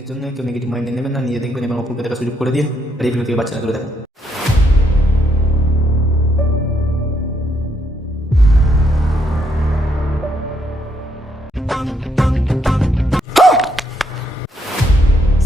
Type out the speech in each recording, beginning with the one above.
এর জন্য কেউ নেগেটিভ মাইন্ডে নেবেন না নিয়ে দেখবেন এবং অপরকে দেখার সুযোগ করে দিন আর এই ভিডিও থেকে বাচ্চারা করে দেখেন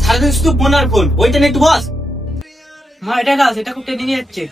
সারাদিন শুধু বোনার ফোন ওইটা নিয়ে একটু বস? মা এটা এটা খুব টেনে নিয়ে যাচ্ছে।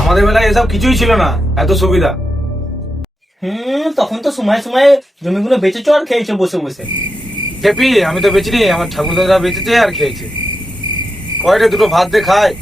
আমাদের বেলায় এসব কিছুই ছিল না এত সুবিধা। হুম তখন তো সময় সময় জমিগুলো বেচেছো আর খেয়েছো বসে বসে। খেপি আমি তো বেচিনি আমার ঠাকুর ঠাকুরদাদা বেচেছে আর খেয়েছে। কয়টা দুটো ভাত দিয়ে খায়।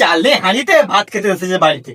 চালে হাঁড়িতে ভাত খেতে এসেছে বাড়িতে।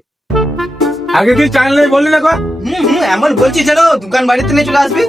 আগে তুই চাল নেই বললি না কয়? হুম হুম এমন বলছি যেন দোকান বাড়িতে নিয়ে চলে আসবি।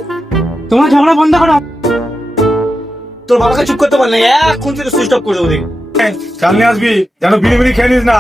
তোমার ঝগড়া বন্ধ করো। তোর বাবাকে চুপ করতে বল না এখন তুই সুইচ অফ করে দেবো দেখি চাল নিয়ে আসবি যেন বিড়ি বিড়ি খেয়ে নিস না।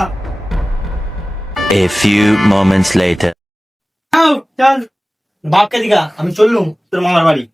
A few moments later. চল। বাপকে দিঘা আমি চললুম তোর মামার বাড়ি।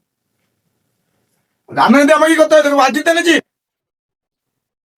রান্না দিতে আমাকে করতে তোকে ভাত দিতে এনেছি?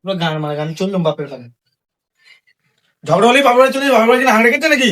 পুরো গান মারা গান চললুম বাপের কাছে ঝগড়া হলেই বাবার চলে বাবার বাড়ি হাঁড়ি রেখেছে নাকি?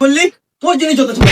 বললি তোর জিনিস যত ছিল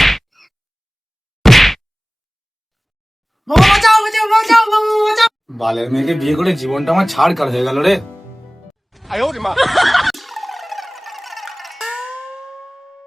বালের মেয়েকে বিয়ে করে জীবনটা আমার ছাড় কার হয়ে গেল রে।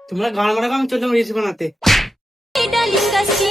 তোমরা গান মারা আমি চললাম রিলস বানাতে। ডালিম গাছটি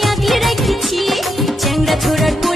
রেখেছি চ্যাংড়া ছোড়ার পড়ল